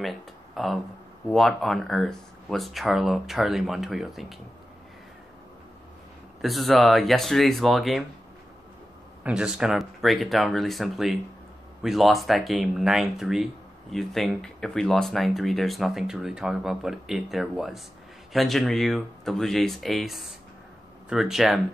segment of what on earth was Charlo, Charlie Montoyo thinking. This is uh, yesterday's ball game. I'm just gonna break it down really simply. We lost that game 9-3. You'd think if we lost 9-3 there's nothing to really talk about, but it there was. Hyunjin Ryu, the Blue Jays ace, threw a gem.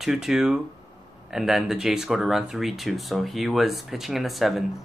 2-2, and then the Jays scored a run 3-2. So he was pitching in the seventh,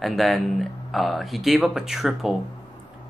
and then uh, he gave up a triple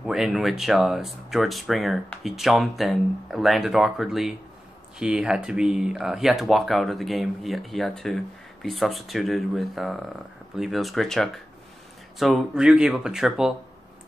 in which uh, George Springer he jumped and landed awkwardly. He had to be uh, he had to walk out of the game. He he had to be substituted with uh, I believe it was Grichuk. So Ryu gave up a triple,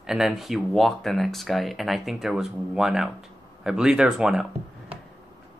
and then he walked the next guy, and I think there was one out. I believe there was one out.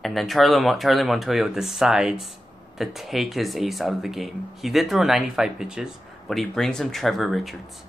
And then Charlie Charlie Montoyo decides to take his ace out of the game. He did throw 95 pitches, but he brings him Trevor Richards.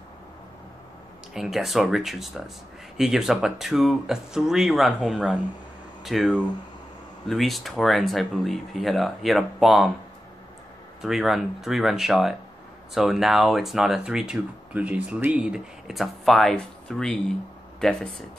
And guess what Richards does? He gives up a two a three run home run to Luis Torrens, I believe. He had a he had a bomb. Three run three run shot. So now it's not a 3-2 Blue Jays lead, it's a 5-3 deficit.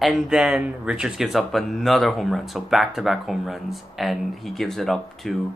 And then Richards gives up another home run, so back to back home runs, and he gives it up to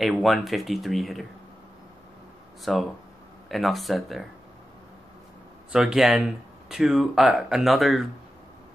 a 153 hitter. So, enough said there. So again, to uh, another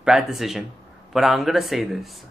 bad decision, but I'm gonna say this.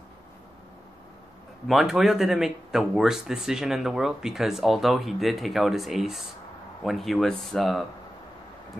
Montoyo didn't make the worst decision in the world because although he did take out his ace when he was, uh,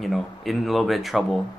you know, in a little bit of trouble,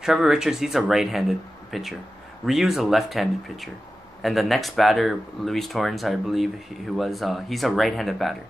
Trevor Richards, he's a right-handed pitcher. Ryu's a left-handed pitcher, and the next batter, Luis Torrens, I believe he was, uh, he's a right-handed batter.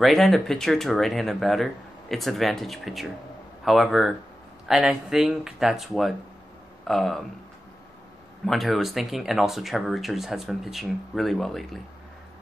Right-handed pitcher to a right-handed batter, it's advantage pitcher. However, and I think that's what um, Montoyo was thinking, and also Trevor Richards has been pitching really well lately,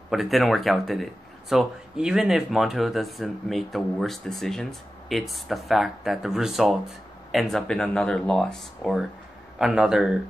but it didn't work out, did it? So even if Montoyo doesn't make the worst decisions, it's the fact that the result ends up in another loss or another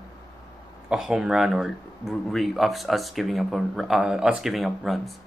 a home run or re, us, us giving up uh, us giving up runs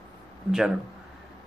in general,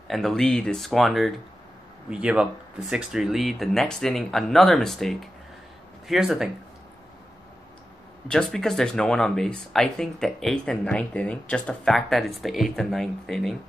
and the lead is squandered. We give up the six three lead. The next inning, another mistake. Here's the thing. Just because there's no one on base, I think the eighth and ninth inning, just the fact that it's the eighth and ninth inning,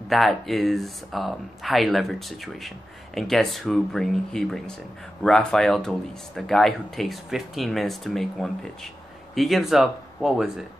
that is um, high leverage situation. And guess who bring he brings in? Rafael Dolis, the guy who takes 15 minutes to make one pitch. He gives up what was it?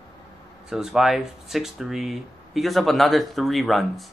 So it was five, six, three. He gives up another three runs.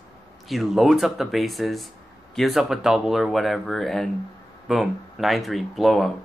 He loads up the bases, gives up a double or whatever, and boom, nine three blowout.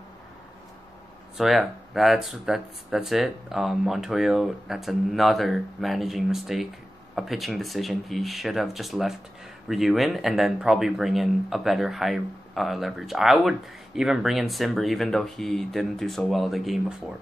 So yeah, that's that's that's it. Um, Montoyo, that's another managing mistake a pitching decision. He should have just left Ryu in and then probably bring in a better high uh, leverage. I would even bring in Cimber even though he didn't do so well the game before.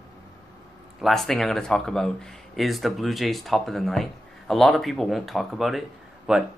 Last thing I'm going to talk about is the Blue Jays top of the ninth. A lot of people won't talk about it, but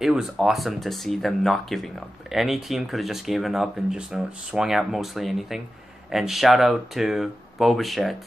it was awesome to see them not giving up. Any team could have just given up and just you know, swung at mostly anything. And shout out to Bo Bichette,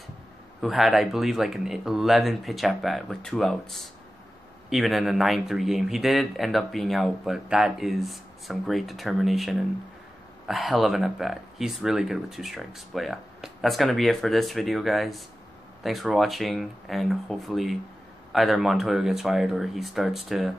who had, I believe, like an 11 pitch at bat with two outs even in a 9-3 game. He did end up being out, but that is some great determination and a hell of an at-bat. He's really good with two strikes. But yeah, that's going to be it for this video, guys. Thanks for watching, and hopefully either Montoyo gets fired or he starts to,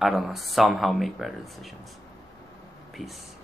I don't know, somehow make better decisions. Peace.